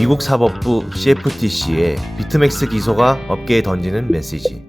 미국 사법부 CFTC의 비트맥스 기소가 업계에 던지는 메시지.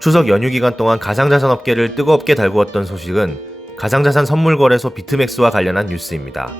추석 연휴 기간 동안 가상자산 업계를 뜨겁게 달구었던 소식은 가상자산 선물 거래소 비트맥스와 관련한 뉴스입니다.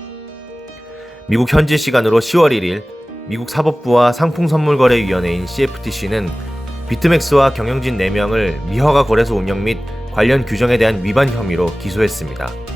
미국 현지 시간으로 10월 1일 미국 사법부와 상품선물거래위원회인 CFTC는 비트맥스와 경영진 4명을 미허가 거래소 운영 및 관련 규정에 대한 위반 혐의로 기소했습니다.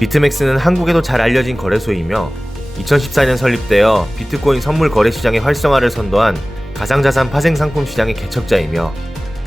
비트맥스는 한국에도 잘 알려진 거래소이며 2014년 설립되어 비트코인 선물 거래 시장의 활성화를 선도한 가상자산 파생 상품 시장의 개척자이며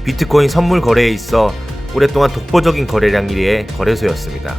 비트코인 선물 거래에 있어 오랫동안 독보적인 거래량 1위의 거래소였습니다.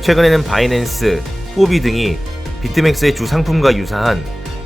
최근에는 바이낸스, 후오비 등이 비트맥스의 주 상품과 유사한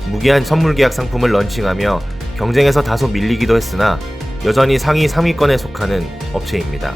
무기한 선물 계약 상품을 런칭하며 경쟁에서 다소 밀리기도 했으나 여전히 상위 3위권에 속하는 업체입니다.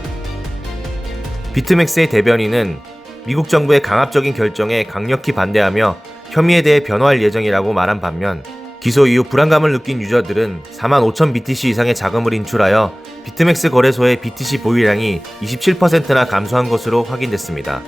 비트맥스의 대변인은 미국 정부의 강압적인 결정에 강력히 반대하며 혐의에 대해 변호할 예정이라고 말한 반면 기소 이후 불안감을 느낀 유저들은 4만 5천 BTC 이상의 자금을 인출하여 비트맥스 거래소의 BTC 보유량이 27%나 감소한 것으로 확인됐습니다.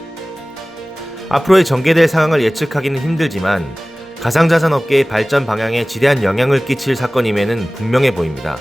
앞으로의 전개될 상황을 예측하기는 힘들지만 가상자산 업계의 발전 방향에 지대한 영향을 끼칠 사건임에는 분명해 보입니다.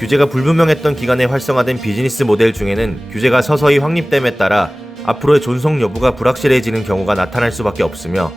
규제가 불분명했던 기간에 활성화된 비즈니스 모델 중에는 규제가 서서히 확립됨에 따라 앞으로의 존속 여부가 불확실해지는 경우가 나타날 수밖에 없으며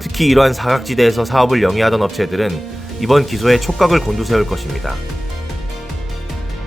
특히 이러한 사각지대에서 사업을 영위하던 업체들은 이번 기소에 촉각을 곤두세울 것입니다.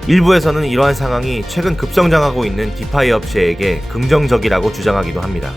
일부에서는 이러한 상황이 최근 급성장하고 있는 디파이 업체에게 긍정적이라고 주장하기도 합니다.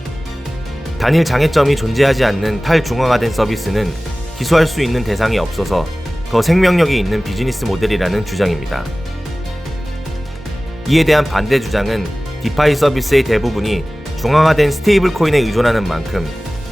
단일 장애점이 존재하지 않는 탈중앙화된 서비스는 기소할 수 있는 대상이 없어서 더 생명력이 있는 비즈니스 모델이라는 주장입니다. 이에 대한 반대 주장은 디파이 서비스의 대부분이 중앙화된 스테이블 코인에 의존하는 만큼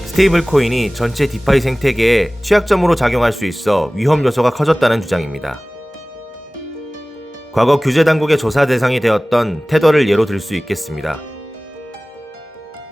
스테이블 코인이 전체 디파이 생태계에 취약점으로 작용할 수 있어 위험 요소가 커졌다는 주장입니다. 과거 규제 당국의 조사 대상이 되었던 테더를 예로 들 수 있겠습니다.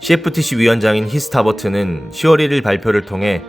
CFTC 위원장인 히스타버트는 10월 1일 발표를 통해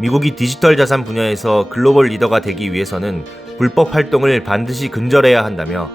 미국이 디지털 자산 분야에서 글로벌 리더가 되기 위해서는 불법 활동을 반드시 근절해야 한다며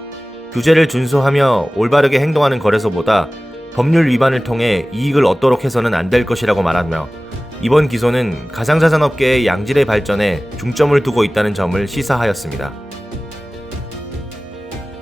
규제를 준수하며 올바르게 행동하는 거래소보다 법률 위반을 통해 이익을 얻도록 해서는 안 될 것이라고 말하며 이번 기소는 가상자산 업계의 양질의 발전에 중점을 두고 있다는 점을 시사하였습니다.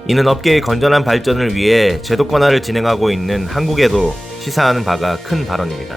이는 업계의 건전한 발전을 위해 제도권화를 진행하고 있는 한국에도 시사하는 바가 큰 발언입니다.